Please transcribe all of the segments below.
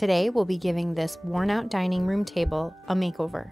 Today we'll be giving this worn out dining room table a makeover.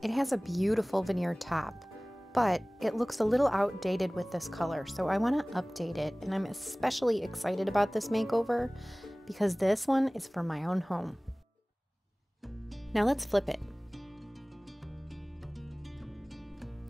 It has a beautiful veneer top, but it looks a little outdated with this color, so I want to update it and I'm especially excited about this makeover because this one is for my own home. Now let's flip it.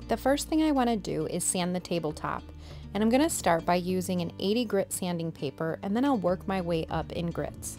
The first thing I want to do is sand the tabletop, and I'm going to start by using an 80 grit sanding paper and then I'll work my way up in grits.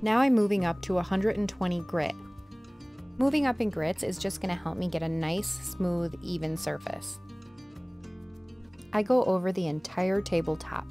Now I'm moving up to 120 grit. Moving up in grits is just going to help me get a nice, smooth, even surface. I go over the entire tabletop.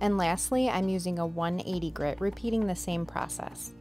And lastly, I'm using a 180 grit, repeating the same process.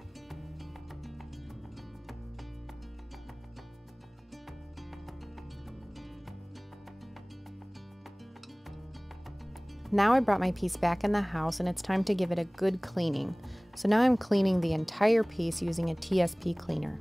Now I brought my piece back in the house and it's time to give it a good cleaning. So now I'm cleaning the entire piece using a TSP cleaner.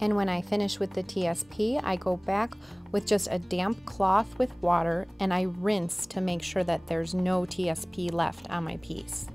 And when I finish with the TSP, I go back with just a damp cloth with water and I rinse to make sure that there's no TSP left on my piece.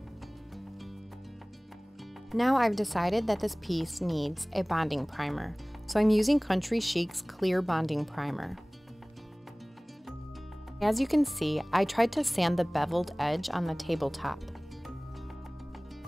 Now I've decided that this piece needs a bonding primer. So I'm using Country Chic's Clear Bonding Primer. As you can see, I tried to sand the beveled edge on the tabletop.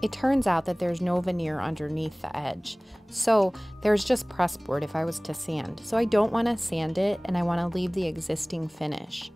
It turns out that there's no veneer underneath the edge, so there's just pressboard if I was to sand. So I don't want to sand it and I want to leave the existing finish.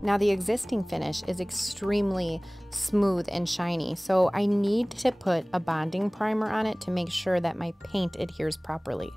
Now the existing finish is extremely smooth and shiny, so I need to put a bonding primer on it to make sure that my paint adheres properly.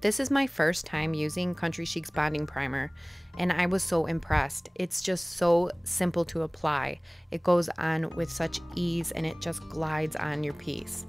This is my first time using Country Chic's bonding primer and I was so impressed. It's just so simple to apply. It goes on with such ease and it just glides on your piece.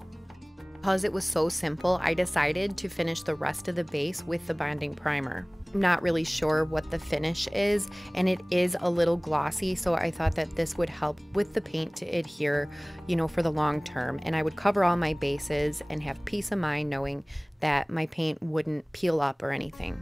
Because it was so simple, I decided to finish the rest of the base with the bonding primer. I'm not really sure what the finish is and it is a little glossy so I thought that this would help with the paint to adhere you know for the long term and I would cover all my bases and have peace of mind knowing that my paint wouldn't peel up or anything.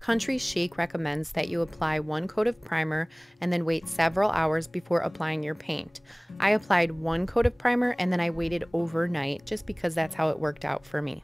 Country Chic recommends that you apply one coat of primer and then wait several hours before applying your paint. I applied one coat of primer and then I waited overnight just because that's how it worked out for me.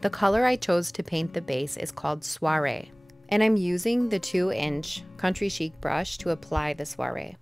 The color I chose to paint the base is called Soiree, and I'm using the 2 inch Country Chic brush to apply the Soiree.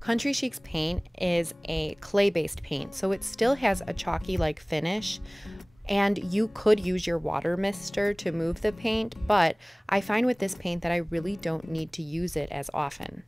Country Chic's paint is a clay-based paint, so it still has a chalky-like finish, and you could use your water mister to move the paint, but I find with this paint that I really don't need to use it as often.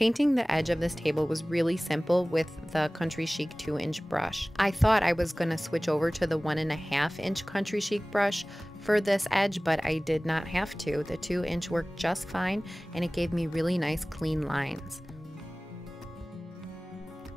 Painting the edge of this table was really simple with the Country Chic 2 inch brush. I thought I was going to switch over to the 1.5 inch Country Chic brush for this edge, but I did not have to. The 2 inch worked just fine and it gave me really nice clean lines.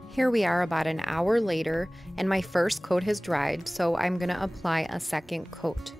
Here we are about an hour later and my first coat has dried, so I'm going to apply a second coat.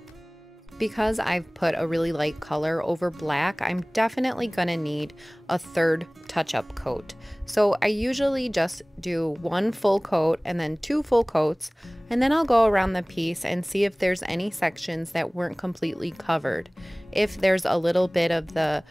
Because I've put a really light color over black, I'm definitely gonna need a third touch-up coat. So I usually just do one full coat and then two full coats, and then I'll go around the piece and see if there's any sections that weren't completely covered. If there's a little bit of the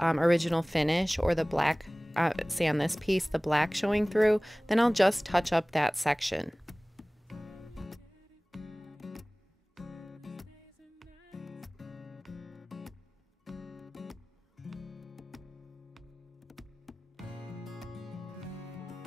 um, original finish or the black, uh, say on this piece, the black showing through, then I'll just touch up that section.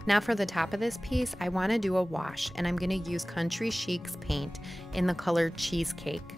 Now for the top of this piece, I want to do a wash and I'm going to use Country Chic's paint in the color Cheesecake.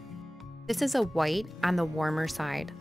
This is a white on the warmer side.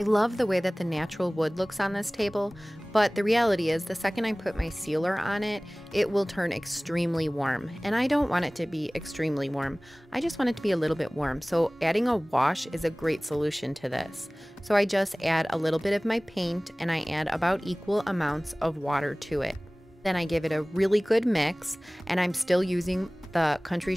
I love the way that the natural wood looks on this table, but the reality is the second I put my sealer on it, it will turn extremely warm. And I don't want it to be extremely warm. I just want it to be a little bit warm. So adding a wash is a great solution to this. So I just add a little bit of my paint and I add about equal amounts of water to it. Then I give it a really good mix and I'm still using the Country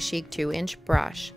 Chic 2 inch brush.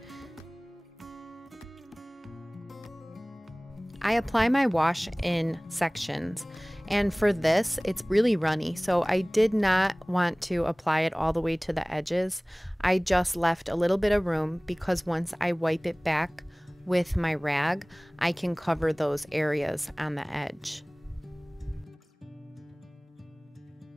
I apply my wash in sections. And for this, it's really runny. So I did not want to apply it all the way to the edges. I just left a little bit of room because once I wipe it back with my rag, I can cover those areas on the edge.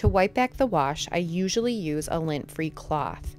To wipe back the wash, I usually use a lint-free cloth.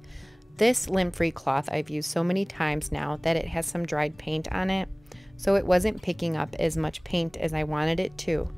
This lint-free cloth I've used so many times now that it has some dried paint on it, so it wasn't picking up as much paint as I wanted it to.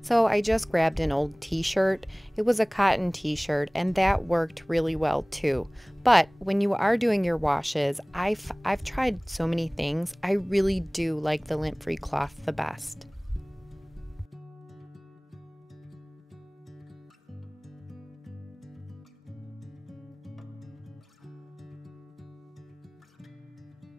So I just grabbed an old t-shirt. It was a cotton t-shirt and that worked really well too. But when you are doing your washes, I've, I've tried so many things. I really do like the lint-free cloth the best.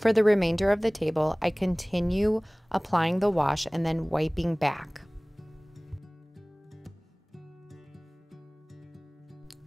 For the remainder of the table, I continue applying the wash and then wiping back.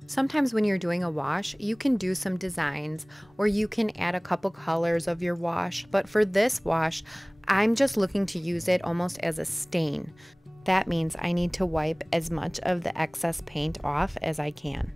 Sometimes when you're doing a wash, you can do some designs or you can add a couple colors of your wash. But for this wash, I'm just looking to use it almost as a stain. That means I need to wipe as much of the excess paint off as I can.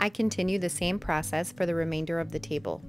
I continue the same process for the remainder of the table.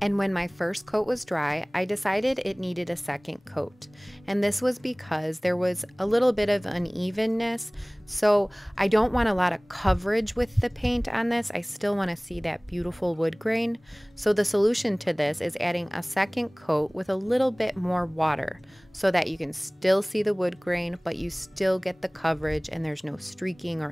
And when my first coat was dry, I decided it needed a second coat. And this was because there was a little bit of unevenness. So I don't want a lot of coverage with the paint on this. I still want to see that beautiful wood grain. So the solution to this is adding a second coat with a little bit more water so that you can still see the wood grain, but you still get the coverage and there's no streaking or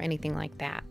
anything like that.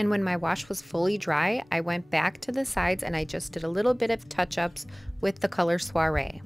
And when my wash was fully dry, I went back to the sides and I just did a little bit of touch-ups with the color Soiree.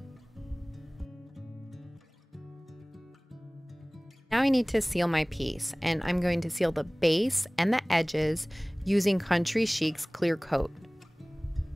Now I need to seal my piece and I'm going to seal the base and the edges using Country Chic's clear coat.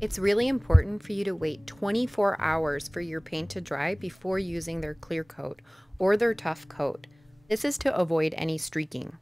It's really important for you to wait 24 hours for your paint to dry before using their clear coat or their tough coat. This is to avoid any streaking.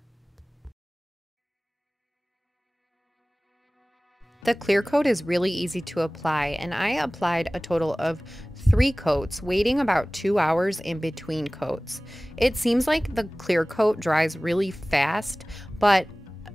The clear coat is really easy to apply and I applied a total of three coats, waiting about two hours in between coats. It seems like the clear coat dries really fast, but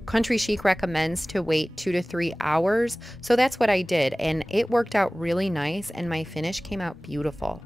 Country Chic recommends to wait two to three hours. So that's what I did and it worked out really nice and my finish came out beautiful.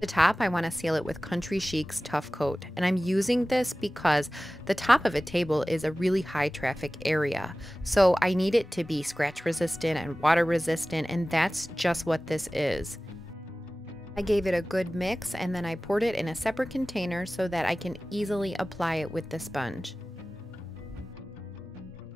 The top, I want to seal it with Country Chic's Tough Coat. And I'm using this because the top of a table is a really high traffic area. So I need it to be scratch resistant and water resistant, and that's just what this is. I gave it a good mix and then I poured it in a separate container so that I can easily apply it with the sponge.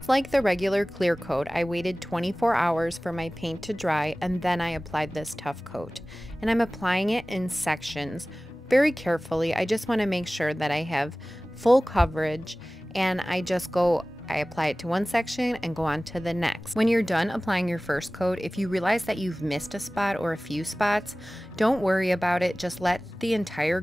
Like the regular clear coat, I waited 24 hours for my paint to dry and then I applied this tough coat. And I'm applying it in sections very carefully. I just want to make sure that I have full coverage and I just go I apply it to one section and go on to the next. When you're done applying your first coat, if you realize that you've missed a spot or a few spots, don't worry about it. Just let the entire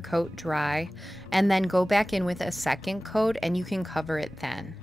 coat dry and then go back in with a second coat and you can cover it then.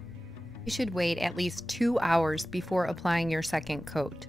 You should wait at least two hours before applying your second coat.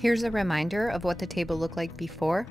Here's a reminder of what the table looked like before.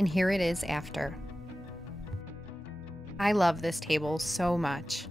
And here it is after. I love this table so much.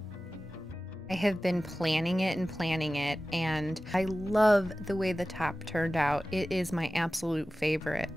I have been planning it and planning it, and I love the way the top turned out. It is my absolute favorite.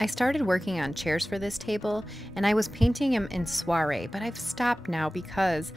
I started working on chairs for this table, and I was painting them in soiree, but I've stopped now because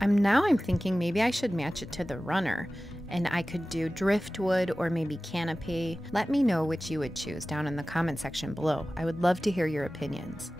I'm now I'm thinking maybe I should match it to the runner and I could do driftwood or maybe canopy. Let me know which you would choose down in the comment section below. I would love to hear your opinions.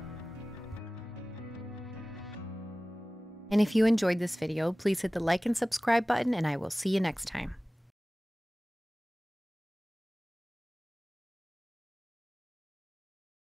And if you enjoyed this video, please hit the like and subscribe button and I will see you next time.